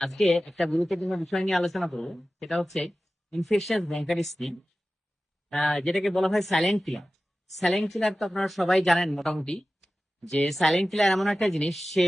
আজকে একটা গুরুত্বপূর্ণ বিষয় নিয়ে আলোচনা করব, সেটা হচ্ছে ইনফেকশন ব্রঙ্কাইটিস যেটাকে বলা হয় সাইলেন্ট কিলার সাইলেন্ট কিলার তো আপনারা সবাই জানেন মোটামুটি, যে সাইলেন্ট কিলার এমন একটা জিনিস, সে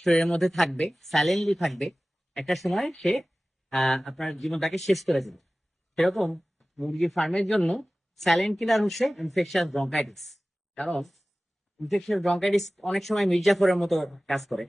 শরীরের মধ্যে থাকবে সাইলেন্টলি থাকবে, একটা সময় সে আপনার জীবনটাকে শেষ করে দেবে। সেরকম মুরগি ফার্মের জন্য সাইলেন্ট কিলার হচ্ছে ইনফেকশন ব্রঙ্কাইটিস কারণ ইনফেকশন ব্রঙ্কাইটিস অনেক সময় মির্জাফরের মতো কাজ করে।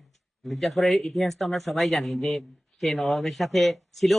মির্জাফরের ইতিহাস তো আমরা সবাই জানি যে সে নবাবের সাথে ছিল।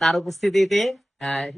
তার উপস্থিতিতে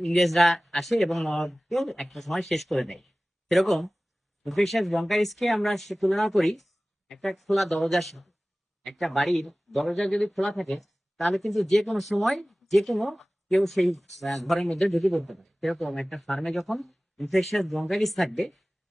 ইংরেজরা আসে এবং নবাবকে একটা সময় শেষ করে দেয়। সেরকম ব্রঙ্কাইটিসকে আমরা তুলনা করি একটা খোলা দরজার সাথে। একটা বাড়ির দরজা যদি খোলা থাকে, তাহলে কিন্তু যে কোনো সময় যে কোনো কেউ সেই ঘরের মধ্যে ঢুকে পড়তে পারে। সেরকম একটা ফার্মে যখন ইনফেকশন ব্রঙ্কাইটিস থাকবে,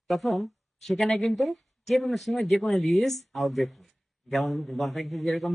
তখন সেখানে কিন্তু যে কোনো সময় যে কোনো ডিজিজ আউটব্রেক হয়। যেমন ব্রঙ্কাইটিস যেরকম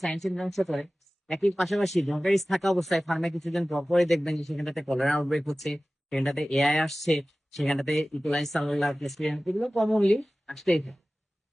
সায়েন্স ধ্বংস করে একই পাশাপাশি ব্রঙ্কাইটিস থাকা অবস্থায় ফার্মে কিছুদিন পর পরে দেখবেন যে সেখানটাতে কলেরা আউটব্রেক হচ্ছে সেখানটাতে এআই আসছে সেখানটাতে ইকোলাই সালুলার প্রেসপিরেন্ট এগুলো কমনলি আসতেই থাকে।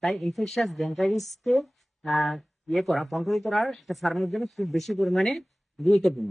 তাই ইনফেকশাস ব্রঙ্কাইটিসকে ইয়ে করা কন্ট্রোল করার একটা ফার্মের জন্য খুব বেশি পরিমাণে গুরুত্বপূর্ণ।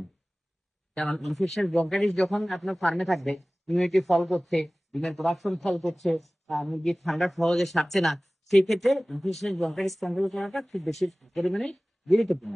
কারণ ইনফেকশন ব্রঙ্কাইটিস যখন আপনার ফার্মে থাকবে ইমিউনিটি ফল করছে ডিমের প্রোডাকশন ফল করছে আহ, মুরগি ঠান্ডা সহজে সারছে না সেই ক্ষেত্রে ইনফেকশন ব্রঙ্কাইটিস কন্ট্রোল করাটা খুব বেশি পরিমাণে গুরুত্বপূর্ণ।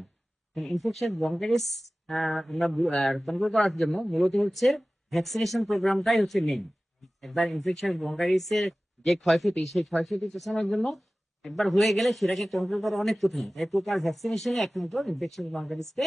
ইনফেকশন ব্রঙ্কাইটিস আমরা কন্ট্রোল করার জন্য মূলত হচ্ছে ভ্যাকসিনেশন প্রোগ্রামটাই হচ্ছে মেন একবার ইনফেকশন ব্রঙ্কাইটিসের যে ক্ষয়ক্ষতি, সেই ক্ষয়ক্ষতি পেছানোর জন্য একবার হয়ে গেলে সেটাকে কন্ট্রোল করা অনেক কঠিন। এই প্রকার ভ্যাকসিনেশনে একমাত্র ইনফেকশন ব্রঙ্কাইটিসকে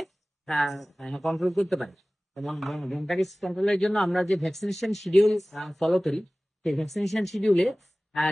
কন্ট্রোল করতে পারে। এবং ব্রঙ্কাইটিস কন্ট্রোলের জন্য আমরা যে ভ্যাকসিনেশন শিডিউল ফলো করি, সেই ভ্যাকসিনেশন শিডিউলে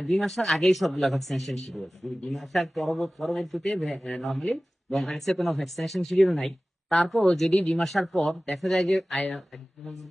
দুই মাসের আগেই সবগুলো ভ্যাকসিনেশন শিডিউল দুই মাসের পরবর্তী পরবর্তীতে নর্মালি ব্রঙ্কাইটিসের কোনো ভ্যাকসিনেশন শিডিউল নাই। তারপর যদি দুই মাসের পর দেখা যায় যে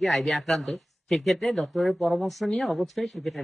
আইবি আক্রান্ত সেক্ষেত্রে ডক্টরের পরামর্শ নিয়ে অবশ্যই সেক্ষেত্রে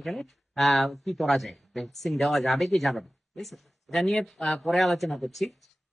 এখানে আহ, কি করা যায় ভ্যাকসিন দেওয়া যাবে কি যাবে না ঠিক আছে? এটা নিয়ে পরে আলোচনা করছি।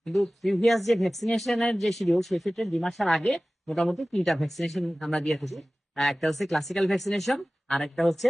কিন্তু প্রিভিয়াস যে ভ্যাকসিনেশনের যে শিডিউল সেই ক্ষেত্রে দুই মাসের আগে মোটামুটি তিনটা ভ্যাকসিনেশন আমরা দিয়ে থাকি। একটা হচ্ছে ক্লাসিক্যাল ভ্যাকসিনেশন আর একটা হচ্ছে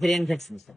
ভেরিয়েন্ট ভ্যাকসিনেশন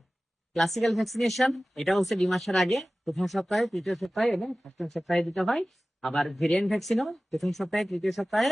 ক্লাসিক্যাল ভ্যাকসিনেশন এটা হচ্ছে দুই মাসের আগে, প্রথম সপ্তাহে, তৃতীয় সপ্তাহে এবং অষ্টম সপ্তাহে দিতে হয়। আবার ভেরিয়েন্ট ভ্যাকসিনও প্রথম সপ্তাহে, তৃতীয় সপ্তাহে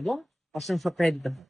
এবং অষ্টম সপ্তাহে দিতে হয়।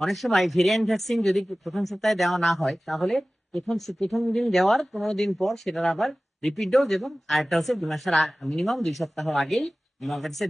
অনেক সময় ভেরিয়েন্ট ভ্যাকসিন যদি প্রথম সপ্তাহে দেওয়া না হয়, তাহলে প্রথম প্রথম দিন দেওয়ার পনেরো দিন পর সেটার আবার রিপিট ডোজ এবং আরেকটা হচ্ছে দুই মাসের মিনিমাম দুই সপ্তাহ আগেই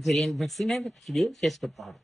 ভেরিয়েন্ট ভ্যাকসিনের শেষ করতে হবে।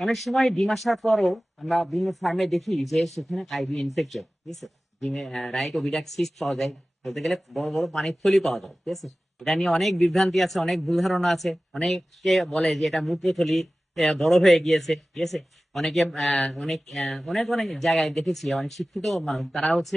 অনেক সময় ডিম আসার পরও আমরা বিভিন্ন ফার্মে দেখি যে সেখানে আইবি ইনফেকশন ঠিক আছে? ডিমে রাইট ওভিডাক সিস্ট পাওয়া যায় বলতে গেলে বড় বড় পানির থলি পাওয়া যায় ঠিক আছে? এটা নিয়ে অনেক বিভ্রান্তি আছে অনেক ভুল ধারণা আছে। অনেকে বলে যে এটা মূত্রথলি আহ, বড় হয়ে গিয়েছে ঠিক আছে? অনেকে অনেক অনেক অনেক জায়গায় দেখেছি অনেক শিক্ষিত মানুষ তারা হচ্ছে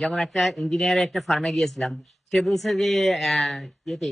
যেমন একটা ইঞ্জিনিয়ার একটা ফার্মে গিয়েছিলাম সে বলছে যে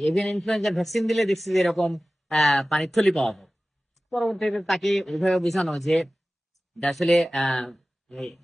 এভিয়ান ইনফ্লুয়েঞ্জা ভ্যাকসিন দিলে দেখছি যে এরকম পানির থলি পাওয়া যায়। পরবর্তীতে তাকে ওইভাবে বোঝানো যে আসলে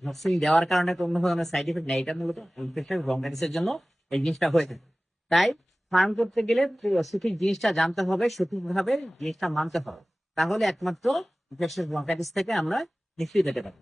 ভ্যাকসিন দেওয়ার কারণে কোনো ধরনের সাইড এফেক্ট নেই। এটা মূলত ইনফেকশন ব্রঙ্কাইটিসের জন্য এই জিনিসটা হয়ে থাকে। তাই ফার্ম করতে গেলে সঠিক জিনিসটা জানতে হবে, সঠিকভাবে জিনিসটা মানতে হবে। তাহলে একমাত্র ইনফেকশন ব্রঙ্কাইটিস থেকে আমরা নিশ্চিত হতে পারি।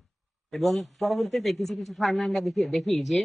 এবং পরবর্তীতে কিছু কিছু ফার্মে আমরা দেখি দেখি যে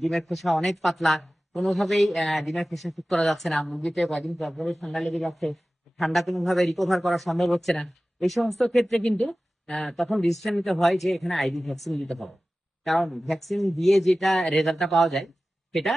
ডিমের খোসা অনেক পাতলা। কোনোভাবেই ডিমের খোসা ঠিক করা যাচ্ছে না। মুরগিতে কয়েকদিন পর ঠান্ডা লেগে যাচ্ছে। ঠান্ডা কোনোভাবে রিকভার করা সম্ভব হচ্ছে না। এই সমস্ত ক্ষেত্রে কিন্তু তখন ডিসিশন নিতে হয় যে এখানে আইডি ভ্যাকসিন দিতে হবে কারণ ভ্যাকসিন দিয়ে যেটা রেজাল্টটা পাওয়া যায়, সেটা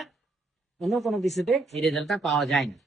অন্য কোনো কিছুতে এই রেজাল্টটা পাওয়া যায় না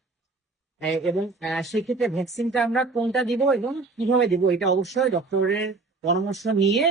এবং সেক্ষেত্রে ভ্যাকসিনটা আমরা কোনটা দিব এবং কীভাবে দিব, এটা অবশ্যই ডক্টরের পরামর্শ নিয়ে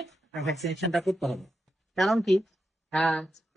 ভ্যাকসিনেশনটা করতে হবে। কারণ কি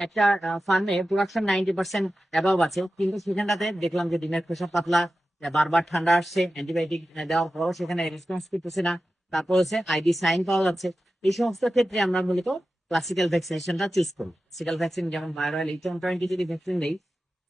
একটা ফার্মে প্রোডাকশন নাইনটি পার্সেন্ট অ্যাবাভ আছে, কিন্তু সেখানটাতে দেখলাম যে ডিমের খোসা পাতলা বারবার ঠান্ডা আসছে, অ্যান্টিবায়োটিক দেওয়ার পরও সেখানে রেসপন্স করতেছে না। তারপর হচ্ছে আইডি সাইন পাওয়া যাচ্ছে। এই সমস্ত ক্ষেত্রে আমরা মূলত ক্লাসিক্যাল ভ্যাকসিনেশনটা চুজ করি ক্লাসিক্যাল ভ্যাকসিন যেমন ভাইরাল এইচন টোয়েন্টি যদি ভ্যাকসিন দেই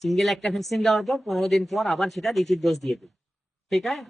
সিঙ্গেল একটা ভ্যাকসিন দেওয়ার পর পনেরো দিন পর আবার সেটা রিপিট ডোজ দিয়ে দিই ঠিক আছে?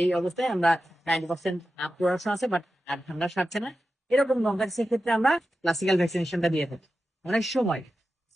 এই অবস্থায় আমরা নাইনটি পার্সেন্ট আপ প্রোডাকশন আছে বাট আর ঠান্ডা সারছে না। এরকম লঙ্কাক্সের ক্ষেত্রে আমরা ক্লাসিক্যাল ভ্যাকসিনেশনটা দিয়ে থাকি। অনেক সময়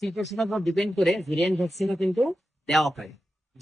সিচুয়েশনের উপর ডিপেন্ড করে ভেরিয়েন্ট ভ্যাকসিনও কিন্তু দেওয়া হয়।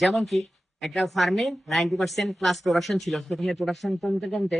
যেমন কি একটা ফার্মে নাইনটি পার্সেন্ট প্লাস প্রোডাকশন ছিল। সেখানে প্রোডাকশন কমতে কমতে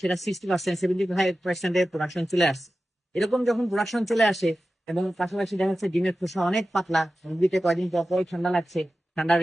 সেটা সিক্সটি পার্সেন্ট সেভেন্টি ফাইভ পার্সেন্টের প্রোডাকশন চলে আসছে। এরকম যখন প্রোডাকশন চলে আসে এবং পাশাপাশি দেখা যাচ্ছে ডিমের খোসা অনেক পাতলা মুরগিতে কয়দিন পর পরই ঠান্ডা লাগছে ঠান্ডার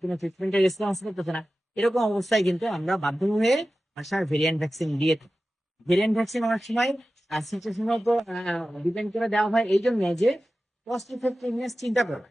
কোনো ট্রিটমেন্টের রেসপন্স করতেছে না, এরকম অবস্থায় কিন্তু আমরা বাধ্য হয়ে আসার ভেরিয়েন্ট ভ্যাকসিন দিয়ে থাকি। ভেরিয়েন্ট ভ্যাকসিন অনেক সময় সিচুয়েশনের উপর ডিপেন্ড করে দেওয়া হয় এই জন্য যে কস্ট ইফেক্টিভনেস চিন্তা করে।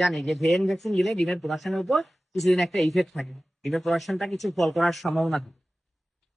জানি যে ভেরিয়েন্ট ভ্যাকসিন দিলে ডিমের প্রোডাকশনের উপর কিছুদিন একটা ইফেক্ট থাকে। ডিমের প্রোডাকশনটা কিছু ফল করার সম্ভাবনা থাকে।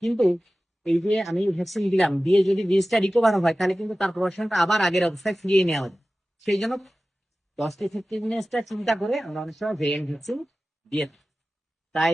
কিন্তু এই যে আমি ভ্যাকসিন দিলাম, দিয়ে যদি বীজটা রিকভার হয়, তাহলে কিন্তু তার প্রোডাকশনটা আবার আগের অবস্থায় ফিরিয়ে নেওয়া যায়। সেই জন্য কস্ট ইফেক্টিভনেসটা চিন্তা করে আমরা অনেক সময় ভেরিয়েন্ট ভ্যাকসিন দিয়ে। তাই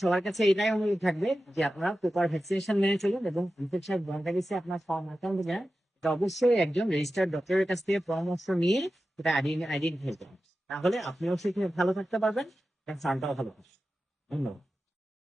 সবার কাছে এটাই অনুরোধ থাকবে যে আপনারা প্রপার ভ্যাকসিনেশন মেনে চলুন এবং ইনফেকশন গেছে আপনার ফর্ম অ্যাকাউন্ট এটা অবশ্যই একজন রেজিস্টার্ড ডক্টরের কাছ থেকে পরামর্শ নিয়ে সেটা আইডেন্টিফাই করুন তাহলে আপনিও সেখানে ভালো থাকতে পারবেন সানটাও ভালো থাকবে। ধন্যবাদ।